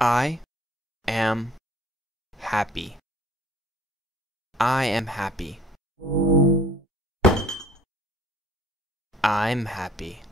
I am happy. I am happy. I'm happy.